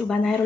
ശുഭ നായർ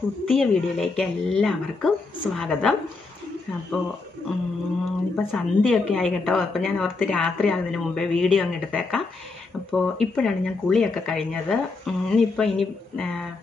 പുതിയ വീഡിയോയിലേക്ക് എല്ലാവർക്കും സ്വാഗതം. അപ്പോൾ ഇപ്പം സന്ധ്യയൊക്കെ ആയി കേട്ടോ. അപ്പോൾ ഞാൻ ഓർത്ത് രാത്രി ആകുന്നതിന് മുമ്പേ വീഡിയോ അങ്ങ് എടുത്തേക്കാം. അപ്പോൾ ഇപ്പോഴാണ് ഞാൻ കുളിയൊക്കെ കഴിഞ്ഞത്. ഇനിയിപ്പോൾ ഇനി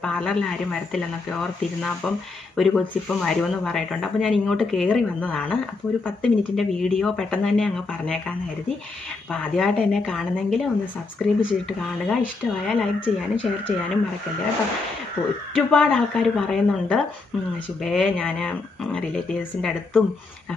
പാർലറിൽ ആരും വരത്തില്ലെന്നൊക്കെ ഓർത്തിരുന്ന. അപ്പം ഒരു കൊച്ചിപ്പം വരുമെന്ന് പറയിട്ടുണ്ട് അപ്പോൾ ഞാൻ ഇങ്ങോട്ട് കയറി വന്നതാണ്. അപ്പോൾ ഒരു പത്ത് മിനിറ്റിന്റെ വീഡിയോ പെട്ടെന്ന് തന്നെ അങ്ങ് പറഞ്ഞേക്കാമെന്ന് കരുതി. അപ്പോൾ ആദ്യമായിട്ട് എന്നെ കാണുന്നെങ്കിൽ ഒന്ന് സബ്സ്ക്രൈബ് ചെയ്തിട്ട് കാണുക. ഇഷ്ടമായാൽ ലൈക്ക് ചെയ്യാനും ഷെയർ ചെയ്യാനും മറക്കല്ലേ കേട്ടോ. ഒരുപാട് ആൾക്കാർ പറയുന്നുണ്ട് ശുഭേ ഞാൻ റിലേറ്റീവ്സിന്റെ അടുത്തും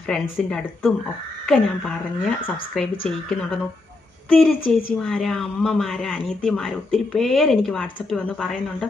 ഫ്രണ്ട്സിന്റെ അടുത്തും ഒക്കെ ഞാൻ പറഞ്ഞ് സബ്സ്ക്രൈബ് ചെയ്യിക്കുന്നുണ്ടെന്ന് ഒത്തിരി ചേച്ചിമാർ അമ്മമാർ അനിയത്തിമാര് ഒത്തിരി പേരെനിക്ക് വാട്സപ്പിൽ വന്ന് പറയുന്നുണ്ട്.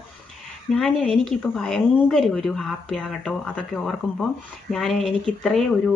ഞാൻ എനിക്കിപ്പോൾ ഭയങ്കര ഒരു ഹാപ്പിയാകട്ടോ അതൊക്കെ ഓർക്കുമ്പോൾ ഞാൻ എനിക്ക് ഇത്രയും ഒരു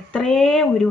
ഇത്രയും ഒരു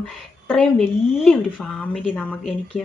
ഇത്രയും വലിയൊരു ഫാമിലി നമുക്ക് എനിക്ക്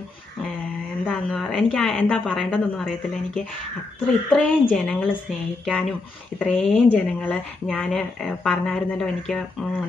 എന്താന്ന് എനിക്ക് എന്താ പറയേണ്ടതെന്നൊന്നും അറിയത്തില്ല. എനിക്ക് അത്ര ഇത്രയും ജനങ്ങൾ സ്നേഹിക്കാനും ഇത്രയും ജനങ്ങൾ ഞാൻ പറഞ്ഞായിരുന്നല്ലോ എനിക്ക്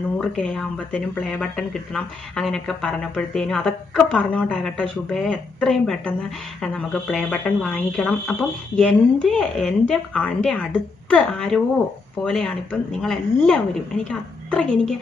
നൂറ് കെ ആകുമ്പോഴത്തേനും പ്ലേ ബട്ടൺ കിട്ടണം അങ്ങനെയൊക്കെ പറഞ്ഞപ്പോഴത്തേനും. അതൊക്കെ പറഞ്ഞോണ്ടാകട്ടെ ശുഭേ എത്രയും പെട്ടെന്ന് നമുക്ക് പ്ലേ ബട്ടൺ വാങ്ങിക്കണം. അപ്പം എന്റെ എന്റെ എന്റെ അടുത്ത് ആരോ പോലെയാണ് ഇപ്പം നിങ്ങളെല്ലാവരും. എനിക്ക് അത്രയ്ക്ക് എനിക്ക്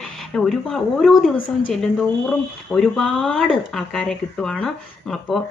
ഒരുപാട് ഓരോ ദിവസവും ചെല്ലുന്തോറും ഒരുപാട് ആൾക്കാരെ കിട്ടുവാണ്. അപ്പോൾ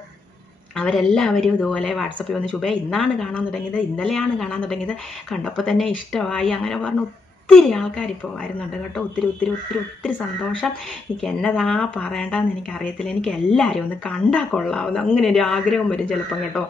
അവരെല്ലാവരും ഇതുപോലെ വാട്സപ്പിൽ വന്ന് ശുഭ ഇന്നാണ് കാണാൻ തുടങ്ങിയത് ഇന്നലെയാണ് കാണാൻ തുടങ്ങിയത് കണ്ടപ്പോൾ തന്നെ ഇഷ്ടമായി അങ്ങനെ പറഞ്ഞു ഒത്തിരി ആൾക്കാർ ഇപ്പോൾ വരുന്നുണ്ട് കേട്ടോ. ഒത്തിരി ഒത്തിരി ഒത്തിരി ഒത്തിരി സന്തോഷം. എനിക്ക് എന്നതാ പറയേണ്ടതെന്ന് എനിക്കറിയത്തില്ല. എനിക്ക് എല്ലാവരും ഒന്ന് കണ്ടാൽ കൊള്ളാവുന്ന അങ്ങനെ ഒരു ആഗ്രഹം വരും ചിലപ്പം കേട്ടോ.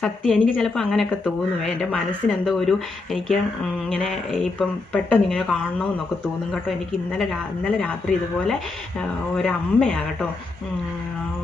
സത്യം എനിക്ക് ചിലപ്പോൾ അങ്ങനെയൊക്കെ തോന്നുമേ എന്റെ മനസ്സിനെന്തോ ഒരു എനിക്ക് ഇങ്ങനെ ഇപ്പം പെട്ടെന്ന് ഇങ്ങനെ കാണണമെന്നൊക്കെ തോന്നും കേട്ടോ. എനിക്ക് ഇന്നലെ രാ ഇന്നലെ രാത്രി ഇതുപോലെ ഒരമ്മയാണ് കേട്ടോ.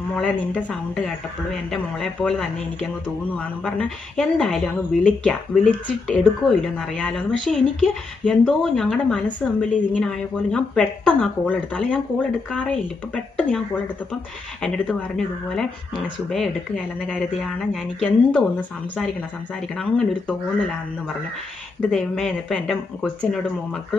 മോളെ നിന്റെ സൗണ്ട് കേട്ടപ്പോഴും എന്റെ മോളെ പോലെ തന്നെ എനിക്കങ്ങ് തോന്നുവാന്നും പറഞ്ഞ് എന്തായാലും അങ്ങ് വിളിക്കാം. വിളിച്ചിട്ട് എടുക്കുമോ ഇല്ലെന്ന് അറിയാലോ എന്ന് പക്ഷേ എനിക്ക് എന്തോ ഞങ്ങളുടെ മനസ്സ് തമ്മിൽ ഇതിങ്ങനെ ആയ പോലെ ഞാൻ പെട്ടെന്ന് ആ കോൾ എടുത്തു അല്ലെ ഞാൻ കോൾ എടുക്കാറേ ഇല്ല. ഇപ്പം പെട്ടെന്ന് ഞാൻ കോൾ എടുത്തപ്പം എന്റെ അടുത്ത് പറഞ്ഞു ഇതുപോലെ ശുഭയെ ശുഭയെ എടുക്കുകയില്ലെന്ന കരുതിയാണ് ഞാൻ എനിക്ക് എന്തോ ഒന്ന് സംസാരിക്കണം സംസാരിക്കണം അങ്ങനെ ഒരു തോന്നലാണെന്ന് പറഞ്ഞു. എന്റെ ദൈവമേ ഇപ്പം എന്റെ കൊച്ചിനോട് മക്കൾ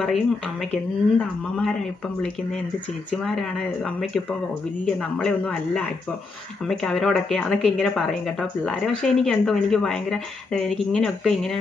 പറയും അമ്മയ്ക്ക് എന്ത് അമ്മമാരാണ് ഇപ്പം വിളിക്കുന്നത് എന്ത് ചേച്ചിമാരാണ് അമ്മയ്ക്കിപ്പം വലിയ നമ്മളെ ഒന്നും അല്ല ഇപ്പം. അമ്മയ്ക്ക് അവരോടൊക്കെ അതൊക്കെ ഇങ്ങനെ പറയും കേട്ടോ പിള്ളേർ പക്ഷേ എനിക്ക് എന്തോ എനിക്ക് ഭയങ്കര എനിക്ക് ഇങ്ങനെയൊക്കെ ഇങ്ങനെ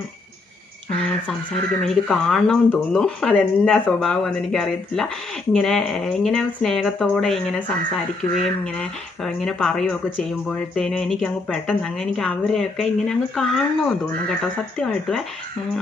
സംസാരിക്കുമ്പോൾ എനിക്ക് കാണണമെന്ന് തോന്നും. അതെന്താ സ്വഭാവമെന്ന് എനിക്കറിയത്തില്ല. ഇങ്ങനെ ഇങ്ങനെ സ്നേഹത്തോടെ ഇങ്ങനെ സംസാരിക്കുകയും ഇങ്ങനെ ഇങ്ങനെ പറയുകയൊക്കെ ചെയ്യുമ്പോഴത്തേനും എനിക്കങ്ങ് പെട്ടെന്ന് അങ്ങ് എനിക്ക് അവരെയൊക്കെ ഇങ്ങനെ അങ്ങ് കാണണമെന്ന് തോന്നും കേട്ടോ. സത്യമായിട്ട്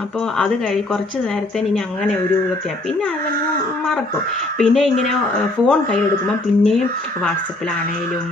അപ്പോൾ അത് കഴി കുറച്ച് നേരത്തേന് ഇനി അങ്ങനെ ഒരു ഇതൊക്കെയാണ് പിന്നെ അതങ്ങ് മറക്കും. പിന്നെ ഇങ്ങനെ ഫോൺ കയ്യിലെടുക്കുമ്പം പിന്നെയും വാട്സപ്പിലാണേലും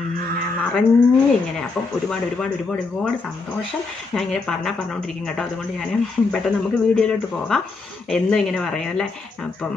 നിറഞ്ഞ് ഇങ്ങനെ അപ്പം ഒരുപാട് ഒരുപാട് ഒരുപാട് ഒരുപാട് സന്തോഷം ഞാൻ ഇങ്ങനെ പറഞ്ഞാൽ പറഞ്ഞുകൊണ്ടിരിക്കും കേട്ടോ. അതുകൊണ്ട് ഞാൻ പെട്ടെന്ന് നമുക്ക് വീഡിയോയിലോട്ട് പോകാം. എന്നും ഇങ്ങനെ പറയാം അല്ലേ? അപ്പം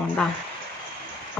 എന്താ?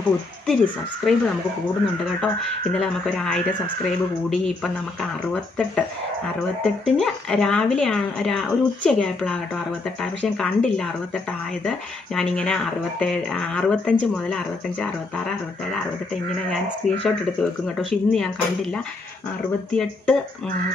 അപ്പോൾ ഒത്തിരി സബ്സ്ക്രൈബ് നമുക്ക് കൂടുന്നുണ്ട് കേട്ടോ. ഇന്നലെ നമുക്കൊരു ആയിരം സബ്സ്ക്രൈബ് കൂടി. ഇപ്പം നമുക്ക് അറുപത്തെട്ട്. അറുപത്തെട്ടിന് രാവിലെ ആ- രാ- ഒരു ഉച്ചയൊക്കെ ആയപ്പോഴാണ് കേട്ടോ അറുപത്തെട്ടായി പക്ഷേ ഞാൻ കണ്ടില്ല അറുപത്തെട്ടായത് ഞാനിങ്ങനെ അറുപത്തേഴ് അറുപത്തഞ്ച് മുതൽ അറുപത്തഞ്ച് അറുപത്താറ് അറുപത്തേഴ് അറുപത്തെട്ട് ഇങ്ങനെ ഞാൻ സ്ക്രീൻഷോട്ട് എടുത്ത് വെക്കും കേട്ടോ. പക്ഷെ ഇന്ന് ഞാൻ കണ്ടില്ല. അറുപത്തിയെട്ട്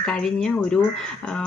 കഴിഞ്ഞ് ഒരു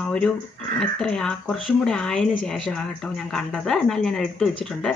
ഒരു എത്രയാ? കുറച്ചും കൂടെ ആയതിന് ശേഷമാണ് കേട്ടോ ഞാൻ കണ്ടത്. എന്നാൽ ഞാൻ എടുത്ത് വെച്ചിട്ടുണ്ട്.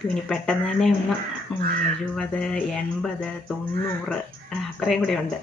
പിന്നെ പെട്ടെന്ന് തന്നെ ഒന്ന് എഴുപത് എൺപത് തൊണ്ണൂറ് അത്രയും കൂടെ ഉണ്ട്.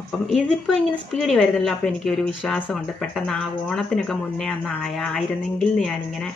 അപ്പം ഇതിപ്പോൾ ഇങ്ങനെ സ്പീഡിൽ വരുന്നില്ല. അപ്പോൾ എനിക്കൊരു വിശ്വാസമുണ്ട്. പെട്ടെന്ന് ആ ഓണത്തിനൊക്കെ മുന്നേ ഒന്ന് ആയ ആയിരുന്നെങ്കിൽ ഞാനിങ്ങനെ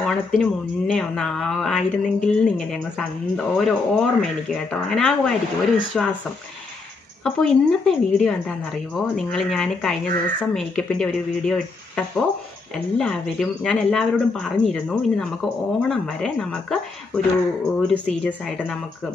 ഓണത്തിന് മുന്നേ ഒന്ന് ആയിരുന്നെങ്കിൽ ഇങ്ങനെ അങ്ങ് സന്തോ ഓരോ ഓർമ്മ എനിക്ക് കേട്ടോ. അങ്ങനെ ആകുമായിരിക്കും. ഒരു വിശ്വാസം. അപ്പോൾ ഇന്നത്തെ വീഡിയോ എന്താണെന്നറിയുമോ നിങ്ങൾ ഞാൻ കഴിഞ്ഞ ദിവസം മേക്കപ്പിന്റെ ഒരു വീഡിയോ ഇട്ടപ്പോൾ എല്ലാവരും ഞാൻ എല്ലാവരോടും പറഞ്ഞിരുന്നു ഇനി നമുക്ക് ഓണം വരെ നമുക്ക് ഒരു ഒരു സീരിയസ് ആയിട്ട് നമുക്ക്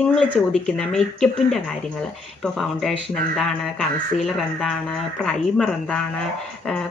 നിങ്ങൾ ചോദിക്കുന്ന മേക്കപ്പിന്റെ കാര്യങ്ങൾ ഇപ്പോൾ ഫൗണ്ടേഷൻ എന്താണ് കൺസീലർ എന്താണ് പ്രൈമർ എന്താണ്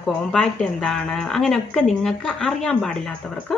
കോമ്പാക്റ്റ് എന്താണ് അങ്ങനെയൊക്കെ നിങ്ങൾക്ക് അറിയാൻ പാടില്ലാത്തവർക്ക്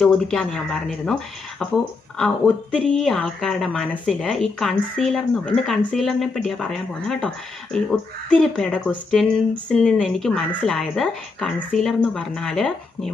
ചോദിക്കാമെന്ന് ഞാൻ പറഞ്ഞിരുന്നു. അപ്പോൾ ഒത്തിരി ആൾക്കാരുടെ മനസ്സിൽ ഈ കൺസീലർ എന്ന് ഇന്ന് കൺസീലറിനെ പറ്റിയാണ് പറയാൻ പോകുന്നത് കേട്ടോ. ഈ ഒത്തിരി പേരുടെ ക്വസ്റ്റ്യൻസിൽ നിന്ന് എനിക്ക് മനസ്സിലായത് കൺസീലർ എന്ന് പറഞ്ഞാൽ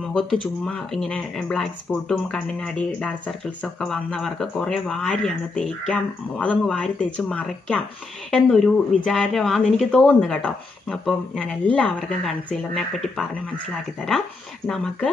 മുഖത്ത് ചുമ്മാ ഇങ്ങനെ ബ്ലാക്ക് സ്പോട്ടും കണ്ണിനടി ഡാർക്ക് സർക്കിൾസും ഒക്കെ വന്നവർക്ക് കുറേ വാരി അങ്ങ് തേക്കാം അതങ്ങ് വാരി തേച്ച് മറയ്ക്കാം എന്നൊരു വിചാരമാണെന്ന് എനിക്ക് തോന്നുന്നു കേട്ടോ. അപ്പം ഞാൻ എല്ലാവർക്കും കൺസീലറിനെ പറ്റി പറഞ്ഞ് മനസ്സിലാക്കി തരാം. നമുക്ക്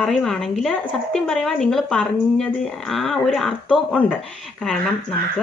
പറയുവാണെങ്കിൽ സത്യം പറയുവാൻ നിങ്ങൾ പറഞ്ഞത് ആ ഒരു അർത്ഥവും ഉണ്ട്. കാരണം നമുക്ക്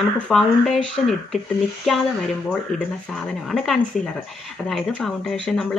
നമുക്ക് ഫൗണ്ടേഷൻ ഇട്ടിട്ട് നിൽക്കാതെ വരുമ്പോൾ ഇടുന്ന സാധനമാണ് കൺസീലർ അതായത് ഫൗണ്ടേഷൻ നമ്മൾ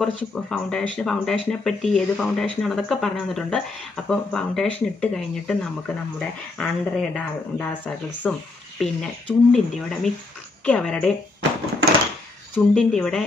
കുറച്ച് ഫൗണ്ടേഷൻ ഫൗണ്ടേഷനെ പറ്റി ഏത് ഫൗണ്ടേഷനാണ് അതൊക്കെ പറഞ്ഞു തന്നിട്ടുണ്ട്. അപ്പോൾ ഫൗണ്ടേഷൻ ഇട്ട് കഴിഞ്ഞിട്ട് നമുക്ക് നമ്മുടെ അണ്ടർ ഡാ ഡാർക്ക് സർക്കിൾസും പിന്നെ ചുണ്ടിന്റെ ഇവിടെ മിക്കവരുടെ ചുണ്ടിന്റെ ഇവിടെ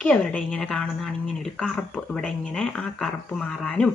മിക്കവരുടെ ഇങ്ങനെ കാണുന്നതാണ്. ഇങ്ങനെ ഒരു കറുപ്പ് ഇവിടെ ഇങ്ങനെ ആ കറുപ്പ് മാറാനും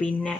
പിന്നെ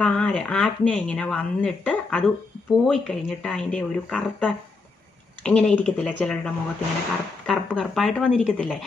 കാര് ആജ്ഞ ഇങ്ങനെ വന്നിട്ട് അത് പോയി കഴിഞ്ഞിട്ട് അതിന്റെ ഒരു കറുത്ത ഇങ്ങനെ ഇരിക്കത്തില്ലേ? ചിലരുടെ മുഖത്ത് ഇങ്ങനെ കറുപ്പ് കറുപ്പ് കറുപ്പായിട്ട് വന്നിരിക്കത്തില്ലേ?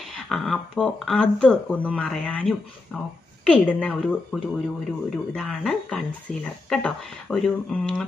അപ്പോൾ അത് ഒന്ന് മറയാനും ഒക്കെ ഇടുന്ന ഒരു ഒരു ഒരു ഒരു ഒരു ഇതാണ് കൺസീലർ കേട്ടോ. ഒരു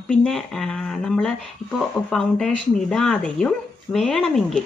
പിന്നെ നമ്മൾ ഇപ്പോൾ ഫൗണ്ടേഷൻ ഇടാതെയും വേണമെങ്കിൽ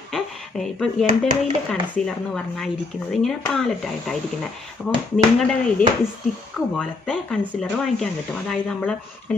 ഇപ്പം എന്റെ കയ്യിൽ കൺസീലർ എന്ന് പറഞ്ഞാൽ ഇരിക്കുന്നത് ഇങ്ങനെ പാലറ്റായിട്ടായിരിക്കുന്നത് അപ്പം നിങ്ങളുടെ കയ്യിൽ സ്റ്റിക്ക് പോലത്തെ കൺസീലർ വാങ്ങിക്കാൻ കിട്ടും. അതായത് നമ്മൾ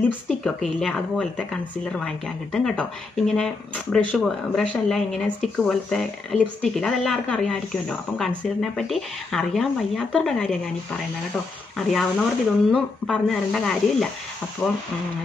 ലിപ്സ്റ്റിക്കൊക്കെ ഇല്ലേ അതുപോലത്തെ കൺസീലർ വാങ്ങിക്കാൻ കിട്ടും കേട്ടോ. ഇങ്ങനെ ബ്രഷ് ബ്രഷ് അല്ല ഇങ്ങനെ സ്റ്റിക്ക് പോലത്തെ ലിപ്സ്റ്റിക്കില്ല അതെല്ലാവർക്കും അറിയാമായിരിക്കുമല്ലോ. അപ്പം കൺസീലറിനെ പറ്റി അറിയാൻ വയ്യാത്തവരുടെ കാര്യമാണ് ഞാനീ പറയുന്നത് കേട്ടോ. അറിയാവുന്നവർക്ക് ഇതൊന്നും പറഞ്ഞു തരേണ്ട കാര്യമില്ല. അപ്പോൾ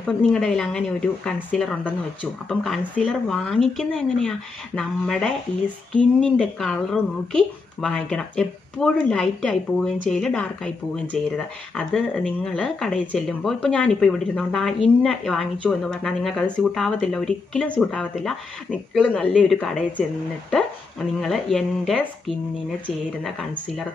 ഇപ്പം നിങ്ങളുടെ കയ്യിൽ അങ്ങനെ ഒരു കൺസീലർ ഉണ്ടെന്ന് വെച്ചു. അപ്പം കൺസീലർ വാങ്ങിക്കുന്നത് എങ്ങനെയാണ് നമ്മുടെ ഈ സ്കിന്നിന്റെ കളർ നോക്കി വാങ്ങിക്കണം. എപ്പോഴും ലൈറ്റായി പോവുകയും ചെയ്യില്ല ഡാർക്കായി പോവുകയും ചെയ്യരുത്. അത് നിങ്ങൾ കടയിൽ ചെല്ലുമ്പോൾ ഇപ്പോൾ ഞാനിപ്പോൾ ഇവിടെ ഇരുന്നുകൊണ്ട് ആ ഇന്ന വാങ്ങിച്ചു എന്ന് പറഞ്ഞാൽ നിങ്ങൾക്കത് സ്യൂട്ടാവത്തില്ല ഒരിക്കലും സ്യൂട്ടാവത്തില്ല നിങ്ങൾ നല്ലൊരു കടയിൽ ചെന്നിട്ട് നിങ്ങൾ എന്റെ സ്കിന്നിന് ചേരുന്ന കൺസീലർ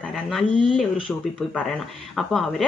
തരാൻ നല്ലൊരു ഷോപ്പിൽ പോയി പറയണം. അപ്പോൾ അവർ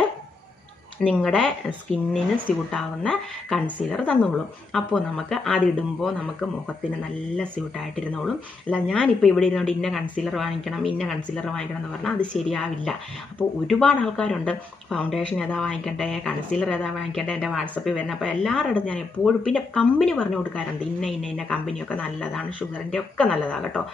നിങ്ങളുടെ സ്കിന്നിന് സ്യൂട്ടാവുന്ന കൺസീലർ തന്നോളും. അപ്പോൾ നമുക്ക് അതിടുമ്പോൾ നമുക്ക് മുഖത്തിന് നല്ല സ്യൂട്ടായിട്ടിരുന്നോളും. അല്ല ഞാനിപ്പോൾ ഇവിടെ ഇരുന്നുകൊണ്ട് ഇന്ന കൺസീലർ വാങ്ങിക്കണം ഇന്ന കൺസീലർ വാങ്ങിക്കണം എന്ന് പറഞ്ഞാൽ അത് ശരിയാവില്ല. അപ്പോൾ ഒരുപാട് ആൾക്കാരുണ്ട്. ഫൗണ്ടേഷൻ ഏതാ വാങ്ങിക്കണ്ടേ? കൺസീലർ ഏതാ വാങ്ങിക്കണ്ടേ? എന്റെ വാട്സപ്പിൽ വരുന്നത് അപ്പോൾ എല്ലാവരുടെ ഞാൻ എപ്പോഴും പിന്നെ കമ്പനി പറഞ്ഞു കൊടുക്കാറുണ്ട്. ഇന്ന ഇന്ന ഇന്ന കമ്പനിയൊക്കെ നല്ലതാണ്. ഷുഗറിന്റെ ഒക്കെ നല്ലതാണ് കേട്ടോ.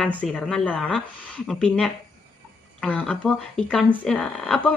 കൺസീലർ നല്ലതാണ്. പിന്നെ അപ്പോൾ ഈ കൺസ് അപ്പം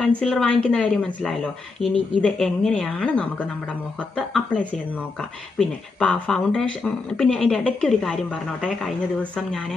കൺസീലർ വാങ്ങിക്കുന്ന കാര്യം മനസ്സിലായല്ലോ? ഇനി ഇത് എങ്ങനെയാണ് നമുക്ക് നമ്മുടെ മുഖത്ത് അപ്ലൈ ചെയ്ത് നോക്കാം? പിന്നെ ഫൗണ്ടേഷൻ പിന്നെ അതിന്റെ ഇടയ്ക്ക് ഒരു കാര്യം പറഞ്ഞോട്ടെ. കഴിഞ്ഞ ദിവസം ഞാൻ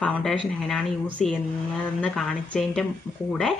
ഫൗണ്ടേഷൻ എങ്ങനെയാണ് യൂസ് ചെയ്യുന്നതെന്ന് കാണിച്ചതിന്റെ കൂടെ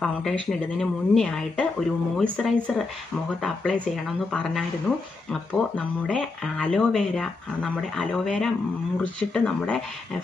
ഫൗണ്ടേഷൻ ഇടുന്നതിന് മുന്നേ ആയിട്ട് ഒരു മോയ്സ്ചറൈസർ മുഖത്ത് അപ്ലൈ ചെയ്യണമെന്ന് പറഞ്ഞായിരുന്നു. അപ്പോൾ നമ്മുടെ അലോവേര നമ്മുടെ അലോവേര മുറിച്ചിട്ട് നമ്മുടെ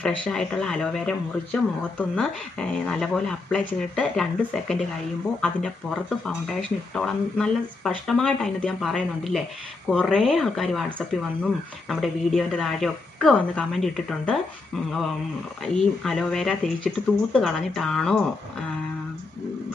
ഫ്രഷ് ആയിട്ടുള്ള അലോവേര മുറിച്ച് മുഖത്തൊന്ന് നല്ലപോലെ അപ്ലൈ ചെയ്തിട്ട് രണ്ട് സെക്കൻഡ് കഴിയുമ്പോൾ അതിന്റെ പുറത്ത് ഫൗണ്ടേഷൻ ഇട്ടോളം. നല്ല സ്പഷ്ടമായിട്ട് അതിനകത്ത് ഞാൻ പറയുന്നുണ്ടല്ലേ കുറേ ആൾക്കാർ വാട്സപ്പിൽ വന്നും നമ്മുടെ വീഡിയോന്റെ താഴെ ഒക്കെ വന്ന് കമന്റ് ഇട്ടിട്ടുണ്ട്. ഈ അലോവേര തേച്ചിട്ട് തൂത്ത് കളഞ്ഞിട്ടാണോ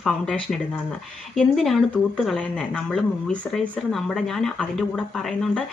ഫൗണ്ടേഷൻ ഇടുന്നതെന്ന്. എന്തിനാണ് തൂത്ത് കളയുന്നത് നമ്മൾ മോയ്സ്ചറൈസർ നമ്മുടെ ഞാൻ അതിന്റെ കൂടെ പറയുന്നുണ്ട്.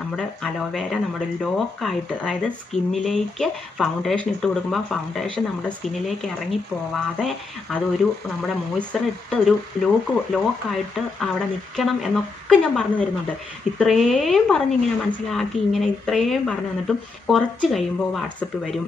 നമ്മുടെ അലോവേര നമ്മുടെ ലോക്കായിട്ട് അതായത് സ്കിന്നിലേക്ക് ഫൗണ്ടേഷൻ ഇട്ട് കൊടുക്കുമ്പോൾ ഫൗണ്ടേഷൻ നമ്മുടെ സ്കിന്നിലേക്ക് ഇറങ്ങി പോവാതെ അതൊരു നമ്മുടെ മോയ്സ്ചർ ഇട്ട് ഒരു ലോക്ക് ലോക്കായിട്ട് അവിടെ നിൽക്കണം എന്നൊക്കെ ഞാൻ പറഞ്ഞു തരുന്നുണ്ട്. ഇത്രയും പറഞ്ഞ് ഇങ്ങനെ മനസ്സിലാക്കി ഇങ്ങനെ ഇത്രയും പറഞ്ഞു തന്നിട്ടും കുറച്ച് കഴിയുമ്പോൾ വാട്സപ്പ് വരും.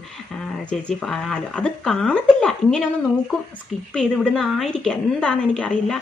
ചേച്ചി ഹലോ. അത് കാണത്തില്ല. ഇങ്ങനെ ഒന്ന് നോക്കും. സ്കിപ്പ് ചെയ്ത് ഇവിടുന്ന് ആയിരിക്കും. എന്താണെന്ന് എനിക്കറിയില്ല.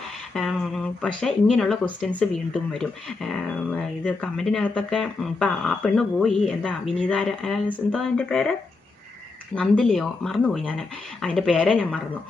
പക്ഷേ ഇങ്ങനെയുള്ള ക്വസ്റ്റ്യൻസ് വീണ്ടും വരും. ഇത് കമന്റിനകത്തൊക്കെ ഇപ്പം ആ പെണ്ണ് പോയി. എന്താ വിനീതാര എന്താ എന്റെ പേര്? നന്ദിലയോ? മറന്നുപോയി ഞാൻ അതിന്റെ പേരെ ഞാൻ മറന്നു.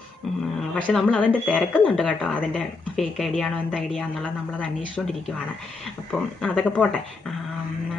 പക്ഷെ നമ്മൾ അതിന്റെ തിരക്കുന്നുണ്ട് കേട്ടോ. അതിന്റെ ഫേക്ക് ഐഡിയ ആണോ എന്ത് ഐഡിയ എന്നുള്ളത് നമ്മളത് അന്വേഷിച്ചുകൊണ്ടിരിക്കുവാണ് അപ്പം അതൊക്കെ പോട്ടെ.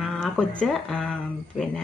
ആം, കൊച്ച് പിന്നെ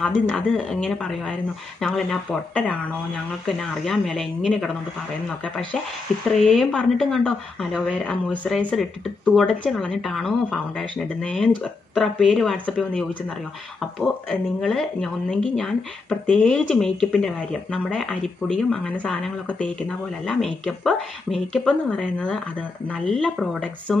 അത് അത് ഇങ്ങനെ പറയുമായിരുന്നു. ഞങ്ങൾ എന്നാ പൊട്ടരാണോ? ഞങ്ങൾക്ക് എന്നാ അറിയാൻ മേല എങ്ങനെ കിടന്നുകൊണ്ട് പറയുന്നൊക്കെ പക്ഷേ ഇത്രയും പറഞ്ഞിട്ടും കണ്ടോ? അലോവേര മോയ്സ്ചറൈസർ ഇട്ടിട്ട് തുടച്ച് കളഞ്ഞിട്ടാണോ ഫൗണ്ടേഷൻ ഇടുന്നതെന്ന് എത്ര പേര് വാട്സപ്പിൽ വന്ന് ചോദിച്ചെന്നറിയോ? അപ്പോൾ നിങ്ങൾ ഒന്നെങ്കിൽ ഞാൻ പ്രത്യേകിച്ച് മേക്കപ്പിന്റെ കാര്യം നമ്മുടെ അരിപ്പൊടിയും അങ്ങനെ സാധനങ്ങളൊക്കെ തേക്കുന്ന പോലല്ല. മേക്കപ്പ് മേക്കപ്പ് എന്ന് പറയുന്നത് അത് നല്ല പ്രോഡക്ട്സും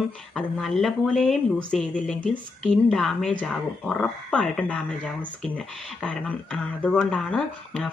അത് നല്ല പോലെയും യൂസ് ചെയ്തില്ലെങ്കിൽ സ്കിൻ ഡാമേജ് ആകും. ഉറപ്പായിട്ടും ഡാമേജ് ആകും സ്കിന്ന് കാരണം അതുകൊണ്ടാണ്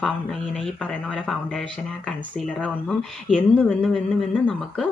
ഫൗണ്ട് ഇങ്ങനെ ഈ പറയുന്ന പോലെ ഫൗണ്ടേഷന് കൺസീലർ ഒന്നും എന്നും എന്നും എന്നും എന്നും നമുക്ക്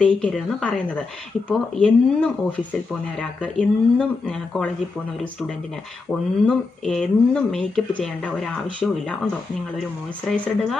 തേക്കരുതെന്ന് പറയുന്നത്. ഇപ്പോൾ എന്നും ഓഫീസിൽ പോകുന്ന ഒരാൾക്ക് എന്നും കോളേജിൽ പോകുന്ന ഒരു സ്റ്റുഡന്റിന് ഒന്നും എന്നും മേക്കപ്പ് ചെയ്യേണ്ട ഒരാവശ്യവും ഇല്ല ഉണ്ടോ? നിങ്ങളൊരു മോയ്സ്ചറൈസർ ഇടുക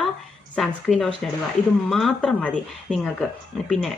സൺസ്ക്രീൻ ലോഷൻ ഇടുക. ഇത് മാത്രം മതി നിങ്ങൾക്ക്. പിന്നെ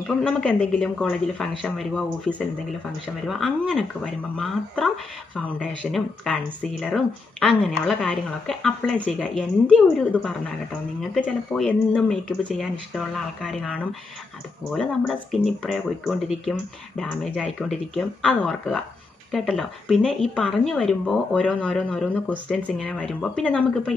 ഇപ്പം നമുക്ക് എന്തെങ്കിലും കോളേജിൽ ഫംഗ്ഷൻ വരുക ഓഫീസിൽ എന്തെങ്കിലും ഫംഗ്ഷൻ വരുക അങ്ങനെയൊക്കെ വരുമ്പോൾ മാത്രം ഫൗണ്ടേഷനും കൺസീലറും അങ്ങനെയുള്ള കാര്യങ്ങളൊക്കെ അപ്ലൈ ചെയ്യുക. എന്റെ ഒരു ഇത് പറഞ്ഞാൽ കേട്ടോ നിങ്ങൾക്ക് ചിലപ്പോൾ എന്നും മേക്കപ്പ് ചെയ്യാൻ ഇഷ്ടമുള്ള ആൾക്കാർ കാണും. അതുപോലെ നമ്മുടെ സ്കിൻ പോയിക്കൊണ്ടിരിക്കും ഡാമേജ് ആയിക്കൊണ്ടിരിക്കും. അത് ഓർക്കുക. കേട്ടല്ലോ. പിന്നെ ഈ പറഞ്ഞു വരുമ്പോൾ ഓരോന്നോരോന്നോരോന്ന് ക്വസ്റ്റ്യൻസ് ഇങ്ങനെ വരുമ്പോൾ പിന്നെ നമുക്കിപ്പോൾ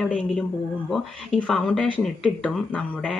എവിടെയെങ്കിലും പോകുമ്പോൾ ഈ ഫൗണ്ടേഷൻ ഇട്ടിട്ടും നമ്മുടെ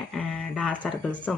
ഡാർക്ക് സർക്കിൾസും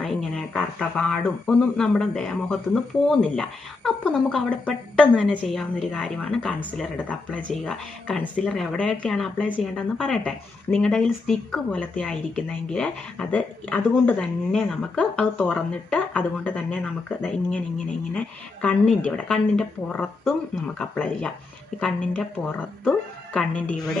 ഇങ്ങനെ കറുത്ത പാടും ഒന്നും നമ്മുടെ മുഖത്തുനിന്ന് പോകുന്നില്ല. അപ്പോൾ നമുക്ക് അവിടെ പെട്ടെന്ന് തന്നെ ചെയ്യാവുന്ന ഒരു കാര്യമാണ് കൺസിലർ എടുത്ത് അപ്ലൈ ചെയ്യുക. കൺസിലർ എവിടെയൊക്കെയാണ് അപ്ലൈ ചെയ്യേണ്ടതെന്ന് പറയട്ടെ. നിങ്ങളുടെ കയ്യിൽ സ്റ്റിക്ക് പോലത്തെ ആയിരിക്കുന്നെങ്കിൽ അത് അതുകൊണ്ട് തന്നെ നമുക്ക് അത് തുറന്നിട്ട് അതുകൊണ്ട് തന്നെ നമുക്ക് ഇങ്ങനെ ഇങ്ങനെ ഇങ്ങനെ കണ്ണിന്റെ ഇവിടെ കണ്ണിന്റെ പുറത്തും നമുക്ക് അപ്ലൈ ചെയ്യാം. ഈ കണ്ണിന്റെ പുറത്തും കണ്ണിന്റെ ഇവിടെ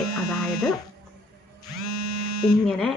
അതായത് ഇങ്ങനെ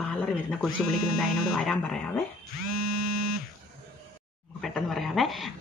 പാർലറിൽ വരുന്ന കൊച്ചു വിളിക്കുന്നുണ്ട് അതിനോട് വരാൻ പറയാവേ?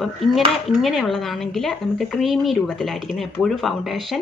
അപ്പം ഇങ്ങനെ ഇങ്ങനെയുള്ളതാണെങ്കിൽ നമുക്ക് ക്രീമി രൂപത്തിലായിരിക്കുന്നത് എപ്പോഴും ഫൗണ്ടേഷൻ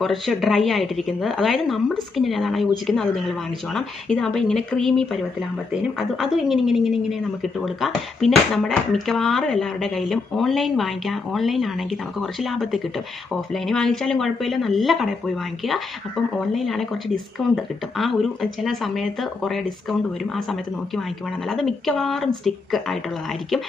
കുറച്ച് ഡ്രൈ ആയിട്ടിരിക്കുന്നത്. അതായത് നമ്മുടെ സ്കിന്നിന് ഏതാണോ യോജിക്കുന്നത് അത് നിങ്ങൾ വാങ്ങിച്ചോണം. ഇതാകുമ്പോൾ ഇങ്ങനെ ക്രീമി പരുവത്തിലാകുമ്പോഴത്തേനും അത് അതും ഇങ്ങനെ ഇങ്ങനെ ഇങ്ങനെ ഇങ്ങനെ നമുക്ക് ഇട്ട് കൊടുക്കാം. പിന്നെ നമ്മുടെ മിക്കവാറും എല്ലാവരുടെ കയ്യിലും ഓൺലൈൻ വാങ്ങിക്കാം ഓൺലൈൻ ആണെങ്കിൽ നമുക്ക് കുറച്ച് ലാഭത്തിൽ കിട്ടും. ഓഫ്ലൈനിൽ വാങ്ങിച്ചാലും കുഴപ്പമില്ല നല്ല കടയിൽ പോയി വാങ്ങിക്കുക. അപ്പം ഓൺലൈനിലാണെങ്കിൽ കുറച്ച് ഡിസ്കൗണ്ട് കിട്ടും. ആ ഒരു ചില സമയത്ത് കുറേ ഡിസ്കൗണ്ട് വരും. ആ സമയത്ത് നോക്കി വാങ്ങിക്കുവാണെന്നല്ല. അത് മിക്കവാറും സ്റ്റിക്ക് ആയിട്ടുള്ളതായിരിക്കും.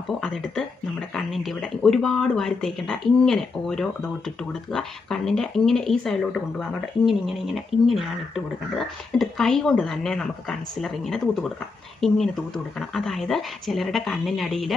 അപ്പോൾ അതെടുത്ത് നമ്മുടെ കണ്ണിന്റെ ഇവിടെ ഒരുപാട് വാരി തേക്കേണ്ട ഇങ്ങനെ ഓരോ ഡോട്ട് ഇട്ട് കൊടുക്കുക. കണ്ണിന്റെ ഇങ്ങനെ ഈ സൈഡിലോട്ട് കൊണ്ടുപോകാൻ കേട്ടോ. ഇങ്ങനെ ഇങ്ങനെ ഇങ്ങനെ ഇങ്ങനെയാണ് ഇട്ട് കൊടുക്കേണ്ടത്. എന്നിട്ട് കൈ കൊണ്ട് തന്നെ നമുക്ക് കൺസിലർ ഇങ്ങനെ തൂത്ത് കൊടുക്കാം ഇങ്ങനെ തൂത്ത് കൊടുക്കണം. അതായത് ചിലരുടെ കണ്ണിനടിയിൽ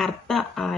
കറുത്ത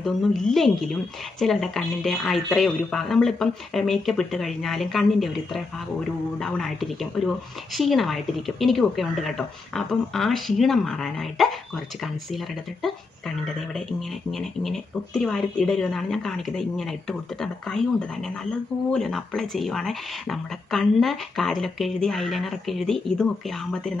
ഇതൊന്നും ഇല്ലെങ്കിലും ചിലരുടെ കണ്ണിന്റെ ആ ഇത്രയും ഒരു ഭാഗം നമ്മളിപ്പം മേക്കപ്പ് ഇട്ട് കഴിഞ്ഞാലും കണ്ണിന്റെ ഒരു ഇത്രയും ഭാഗം ഒരു ഡൗൺ ആയിട്ടിരിക്കും. ഒരു ക്ഷീണമായിട്ടിരിക്കും. എനിക്കും ഒക്കെ ഉണ്ട് കേട്ടോ. അപ്പം ആ ക്ഷീണം മാറാനായിട്ട് കുറച്ച് കൺസീലർ എടുത്തിട്ട് കണ്ണിന്റെ ഇവിടെ ഇങ്ങനെ ഇങ്ങനെ ഇങ്ങനെ ഒത്തിരി വാരി ഇടരുതെന്നാണ് ഞാൻ കാണിക്കുന്നത്. ഇങ്ങനെ ഇട്ട് കൊടുത്തിട്ട് നമ്മുടെ കൈ കൊണ്ട് തന്നെ നല്ലതുപോലെ ഒന്ന് അപ്ലൈ ചെയ്യുവാണെങ്കിൽ നമ്മുടെ കണ്ണ് കാതിലൊക്കെ എഴുതി ഐലൈനറൊക്കെ എഴുതി ഇതുമൊക്കെ ആകുമ്പോഴത്തേനും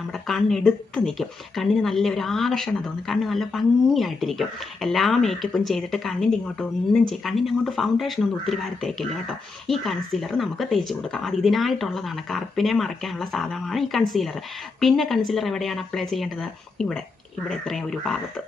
നമ്മുടെ കണ്ണെടുത്ത് നിൽക്കും. കണ്ണിന് നല്ല ഒരു ആകർഷണം തോന്നും. കണ്ണ് നല്ല ഭംഗിയായിട്ടിരിക്കും. എല്ലാ മേക്കപ്പും ചെയ്തിട്ട് കണ്ണിന്റെ ഇങ്ങോട്ട് ഒന്നും ചെയ്യും കണ്ണിന്റെ അങ്ങോട്ട് ഫൗണ്ടേഷൻ ഒന്നും ഒത്തിരി വാരി തേക്കില്ല കേട്ടോ. ഈ കൺസീലർ നമുക്ക് തേച്ച് കൊടുക്കാം. അത് ഇതിനായിട്ടുള്ളതാണ്. കറുപ്പിനെ മറയ്ക്കാനുള്ള സാധനമാണ് ഈ കൺസീലർ പിന്നെ കൺസീലർ എവിടെയാണ് അപ്ലൈ ചെയ്യേണ്ടത്? ഇവിടെ ഇവിടെ ഇത്രയും ഒരു ഭാഗത്ത്.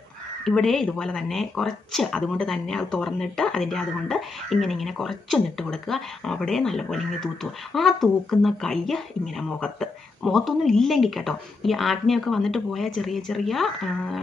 ഇവിടെ ഇതുപോലെ തന്നെ കുറച്ച് അതുകൊണ്ട് തന്നെ അത് തുറന്നിട്ട് അതിന്റെ അതുകൊണ്ട് ഇങ്ങനെ ഇങ്ങനെ കുറച്ചൊന്ന് ഇട്ട് കൊടുക്കുക. അവിടെ നല്ലപോലെ ഇങ്ങനെ തൂത്തു. ആ തൂക്കുന്ന കൈ ഇങ്ങനെ മുഖത്ത്. മുഖത്തൊന്നും ഇല്ലെങ്കിൽ കേട്ടോ ഈ ആജ്ഞയൊക്കെ വന്നിട്ട് പോയ ചെറിയ ചെറിയ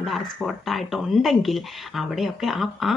ഡാർക്ക് സ്പോട്ടായിട്ട് ഉണ്ടെങ്കിൽ അവിടെയൊക്കെ ആ ആ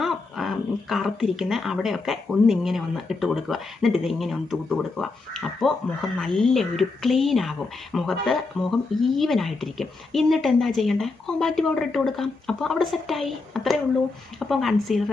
കറുത്തിരിക്കുന്ന അവിടെയൊക്കെ ഒന്നിങ്ങനെ ഒന്ന് ഇട്ട് കൊടുക്കുക. എന്നിട്ട് ഇത് ഇങ്ങനെ ഒന്ന് തൂത്ത് കൊടുക്കുക. അപ്പോൾ മുഖം നല്ല ഒരു ക്ലീൻ ആകും. മുഖത്ത് മുഖം ഈവനായിട്ടിരിക്കും എന്നിട്ട് എന്താ ചെയ്യേണ്ടത് കോമ്പാക്റ്റ് പൗഡർ ഇട്ട് കൊടുക്കാം. അപ്പോൾ അവിടെ സെറ്റായി അത്രേ ഉള്ളൂ. അപ്പോൾ കൺസീലർ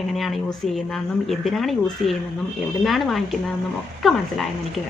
എങ്ങനെയാണ് യൂസ് ചെയ്യുന്നതെന്നും എന്തിനാണ് യൂസ് ചെയ്യുന്നതെന്നും എവിടുന്നാണ് വാങ്ങിക്കുന്നതെന്നും ഒക്കെ മനസ്സിലായെന്ന് എനിക്ക്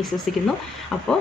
വിശ്വസിക്കുന്നു. അപ്പോൾ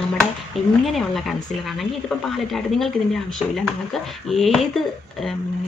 നമ്മുടെ ഇങ്ങനെയുള്ള കൺസീലർ ആണെങ്കിൽ ഇതിപ്പോൾ പാലറ്റായിട്ട് നിങ്ങൾക്ക് ഇതിന്റെ ആവശ്യമില്ല. നിങ്ങൾക്ക് ഏത്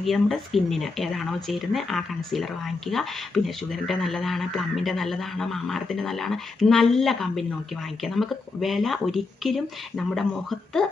നമ്മുടെ സ്കിന്നിന് ഏതാണോ ചേരുന്നത് ആ കൺസീലർ വാങ്ങിക്കുക. പിന്നെ ഷുഗറിന്റെ നല്ലതാണ് പ്ലമ്മിന്റെ നല്ലതാണ് മാമാരത്തിന്റെ നല്ലതാണ്. നല്ല കമ്പനി നോക്കി വാങ്ങിക്കുക. നമുക്ക് വില ഒരിക്കലും നമ്മുടെ മുഖത്ത്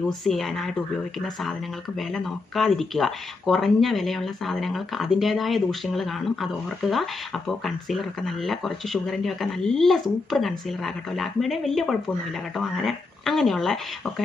യൂസ് ചെയ്യാനായിട്ട് ഉപയോഗിക്കുന്ന സാധനങ്ങൾക്ക് വില നോക്കാതിരിക്കുക. കുറഞ്ഞ വിലയുള്ള സാധനങ്ങൾക്ക് അതിന്റേതായ ദൂഷ്യങ്ങൾ കാണും അത് ഓർക്കുക. അപ്പോൾ കൺസീലറൊക്കെ നല്ല കുറച്ച് ഷുഗറിന്റെ ഒക്കെ നല്ല സൂപ്പർ കൺസീലർ ആകട്ടോ ലാക്മിയുടെയും വലിയ കുഴപ്പമൊന്നുമില്ല കേട്ടോ. അങ്ങനെ അങ്ങനെയുള്ള ഒക്കെ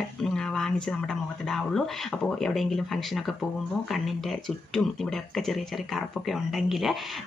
വാങ്ങിച്ച് നമ്മുടെ മുഖത്തിടാവുള്ളൂ. അപ്പോൾ എവിടെയെങ്കിലും ഫംഗ്ഷനൊക്കെ പോകുമ്പോൾ കണ്ണിന്റെ ചുറ്റും ഇവിടെയൊക്കെ ചെറിയ ചെറിയ കറുപ്പൊക്കെ ഉണ്ടെങ്കിൽ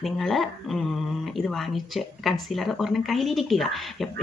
നിങ്ങൾ ഇത് വാങ്ങിച്ച് കൺസീലർ ഒരെണ്ണം കയ്യിലിരിക്കുക.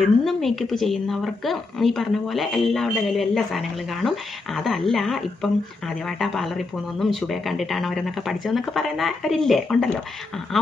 എന്നും മേക്കപ്പ് ചെയ്യുന്നവർക്ക് ഈ പറഞ്ഞ പോലെ എല്ലാവരുടെ കയ്യിലും എല്ലാ സാധനങ്ങളും കാണും. അതല്ല ഇപ്പം ആദ്യമായിട്ട് ആ പാർലറിൽ പോകുന്നൊന്നും ശുഭയെ കണ്ടിട്ടാണ് അവരെന്നൊക്കെ പഠിച്ചതെന്നൊക്കെ പറയുന്നവരില്ലേ ഉണ്ടല്ലോ.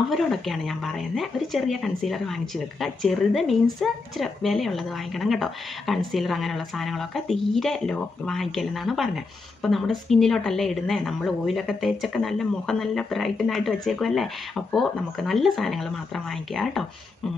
അവരോടൊക്കെയാണ് ഞാൻ പറയുന്നത് ഒരു ചെറിയ കൺസീലർ വാങ്ങിച്ച് വെക്കുക. ചെറുത് മീൻസ് ഇച്ചിരി വിലയുള്ളത് വാങ്ങിക്കണം കേട്ടോ. കൺസീലർ അങ്ങനെയുള്ള സാധനങ്ങളൊക്കെ തീരെ ലോ വാങ്ങിക്കലെന്നാണ് പറഞ്ഞത് അപ്പോൾ നമ്മുടെ സ്കിന്നിലോട്ടല്ല ഇടുന്നത് നമ്മൾ ഓയിലൊക്കെ തേച്ചൊക്കെ നല്ല മുഖം നല്ല ബ്രൈറ്റനായിട്ട് വെച്ചേക്കുമല്ലേ അപ്പോൾ നമുക്ക് നല്ല സാധനങ്ങൾ മാത്രം വാങ്ങിക്കുക കേട്ടോ.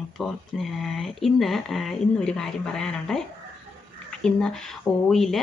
അപ്പോൾ ഇന്ന് ഇന്നൊരു കാര്യം പറയാനുണ്ട്. ഇന്ന് ഓയിൽ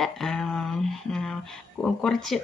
കുറച്ച്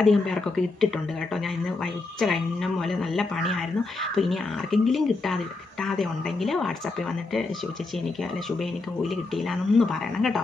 അധികം പേർക്കൊക്കെ ഇട്ടിട്ടുണ്ട് കേട്ടോ. ഞാൻ ഇന്ന് വൈച്ച കഴിഞ്ഞ പോലെ നല്ല പണിയായിരുന്നു. അപ്പോൾ ഇനി ആർക്കെങ്കിലും കിട്ടാതെ കിട്ടാതെ ഉണ്ടെങ്കിൽ വാട്സാപ്പിൽ വന്നിട്ട് ചേച്ചി എനിക്ക് അല്ലെ ശുഭ എനിക്ക് ഓയിൽ കിട്ടിയില്ല എന്നൊന്ന് പറയണം കേട്ടോ.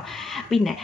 പിന്നെ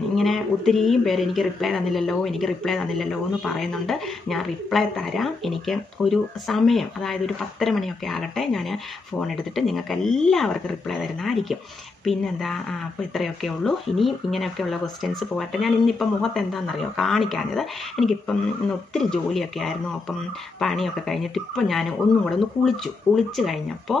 ഇങ്ങനെ ഒത്തിരിയും പേര് എനിക്ക് റിപ്ലൈ തന്നില്ലല്ലോ എനിക്ക് റിപ്ലൈ തന്നില്ലല്ലോ എന്ന് പറയുന്നുണ്ട്. ഞാൻ റിപ്ലൈ തരാം. എനിക്ക് ഒരു സമയം അതായത് ഒരു പത്തര മണിയൊക്കെ ആകട്ടെ ഞാൻ ഫോൺ എടുത്തിട്ട് നിങ്ങൾക്ക് എല്ലാവർക്കും റിപ്ലൈ തരുന്നതായിരിക്കും. പിന്നെന്താ അപ്പോൾ ഇത്രയൊക്കെ ഉള്ളൂ ഇനിയും ഇങ്ങനെയൊക്കെയുള്ള ക്വസ്റ്റ്യൻസ് പോകട്ടെ. ഞാൻ ഇന്നിപ്പം മുഖത്ത് എന്താണെന്നറിയോ? കാണിക്കാഞ്ഞത് എനിക്കിപ്പം ഇന്ന് ഒത്തിരി ജോലിയൊക്കെ ആയിരുന്നു. അപ്പം പണിയൊക്കെ കഴിഞ്ഞിട്ട് ഇപ്പം ഞാൻ ഒന്നും കൂടെ ഒന്ന് കുളിച്ചു. കുളിച്ച് കഴിഞ്ഞപ്പോൾ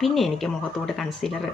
പിന്നെ എനിക്ക് മുഖത്തോട് കൺസീലർ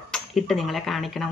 ഇട്ട് നിങ്ങളെ കാണിക്കണം.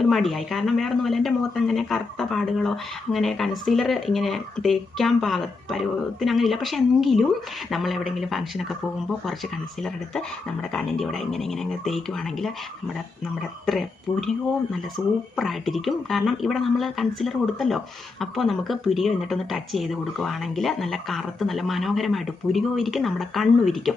ഒരു മടിയായി. കാരണം വേറെ ഒന്നുമല്ല എന്റെ മുഖത്ത് അങ്ങനെ കറുത്ത പാടുകളോ അങ്ങനെ കൺസീലർ ഇങ്ങനെ തേക്കാൻ പാക പരുവത്തിന് അങ്ങനെ ഇല്ല. പക്ഷെ എങ്കിലും നമ്മൾ എവിടെയെങ്കിലും ഫംഗ്ഷനൊക്കെ പോകുമ്പോൾ കുറച്ച് കൺസീലർ എടുത്ത് നമ്മുടെ കണ്ണിന്റെ ഇവിടെ ഇങ്ങനെ ഇങ്ങനെ തേക്കുവാണെങ്കിൽ നമ്മുടെ നമ്മുടെ അത്ര പുരികവും നല്ല സൂപ്പറായിട്ടിരിക്കും കാരണം ഇവിടെ നമ്മൾ കൺസിലർ കൊടുത്തല്ലോ. അപ്പോൾ നമുക്ക് പുരികം എന്നിട്ടൊന്ന് ടച്ച് ചെയ്ത് കൊടുക്കുവാണെങ്കിൽ നല്ല കറുത്ത് നല്ല മനോഹരമായിട്ട് പുരികവും ഇരിക്കും നമ്മുടെ കണ്ണും ഇരിക്കും.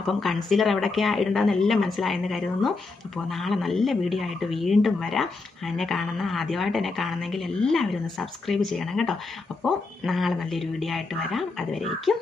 അപ്പം കൺസീലർ എവിടെയൊക്കെയാണ് ഇടേണ്ടതെന്ന് എല്ലാം മനസ്സിലായെന്ന് കരുതുന്നു. അപ്പോൾ നാളെ നല്ല വീഡിയോ ആയിട്ട് വീണ്ടും വരാം. എന്നെ കാണുന്ന ആദ്യമായിട്ട് എന്നെ കാണുന്നെങ്കിൽ എല്ലാവരും ഒന്ന് സബ്സ്ക്രൈബ് ചെയ്യണം കേട്ടോ. അപ്പോൾ നാളെ നല്ലൊരു വീഡിയോ ആയിട്ട് വരാം. അതുവരേക്കും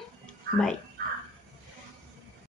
ബൈ